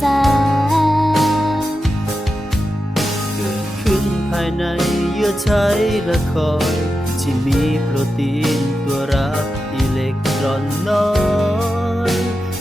สาเกิดขึ้นภายในเยื่อใช้ละคอยที่มีโปรตีนตัวรับอิเล็กตรอนน้อย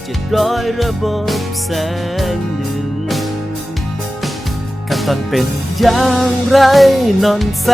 จ็ดร้อยระบบแสงหนึ่งขั้นตอนเป็นอย่างไรนอนใส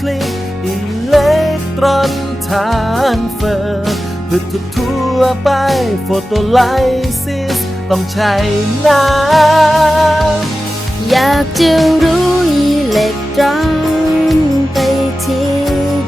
คลิกอิเล็กตรอนทานเฟอร์พืชทั่วไปโฟโตไลซิส ต้องใช้น้ำอยากจะรู้อิเล็กตรอนไปที่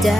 ใด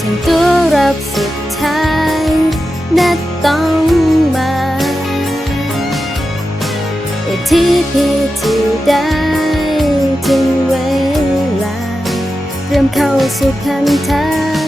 ถึงตัวรับสุดท้ายนัดต้องมา ATP ที่ได้ถึงเวลา เรียมเข้าสู่คันท้า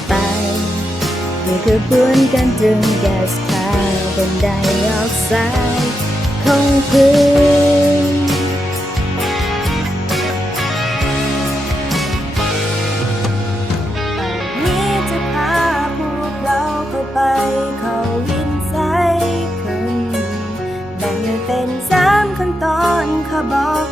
ปด้วยกระบวนการตรึงแก๊สคาร์บอนไดออกไซด์ของพื้น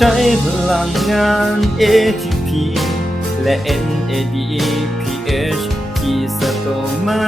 ใช้พลังงาน ATP และ NADPH ที่สะสมมา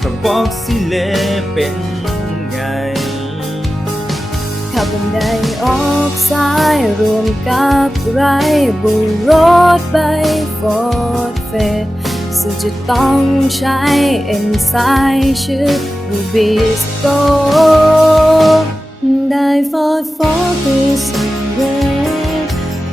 คาร์บอกซิเลเป็นไงคาร์บอนไดออกไซด์รวมกับไรบูโรสไบฟอสเฟตซึ่งจะต้องใช้เอนไซม์ชื่อรูบิสโต ได้ฟอสฟอติสเร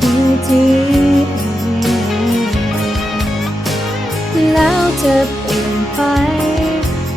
ทีทีแล้วจะเปลี่ยนไป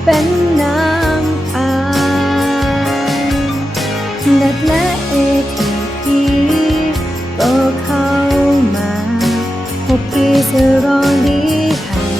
เป็นน้ำอาดัดและ ATP ก็เข้ามาพบกีเซรอลีหาย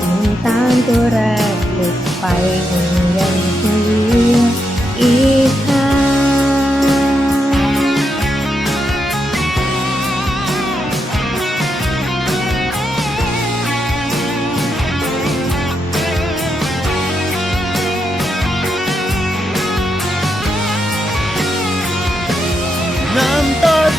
น้ตาลตัวแรกหลุดไป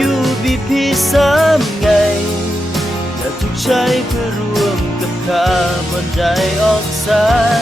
ยุบีพีสามไงจะถูกใช้เพื่อรวมกับคาร์บอนไดออกไซ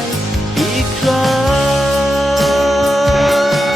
ด์อีกครั้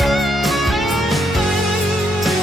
ง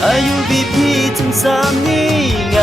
อายุบีพีถึงสามนี้ไง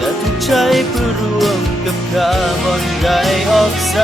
จะถูกใช้เพื่อรวมกับคาร์บอนไดออกไซ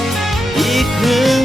ด์อีกหนึ่งครั้ง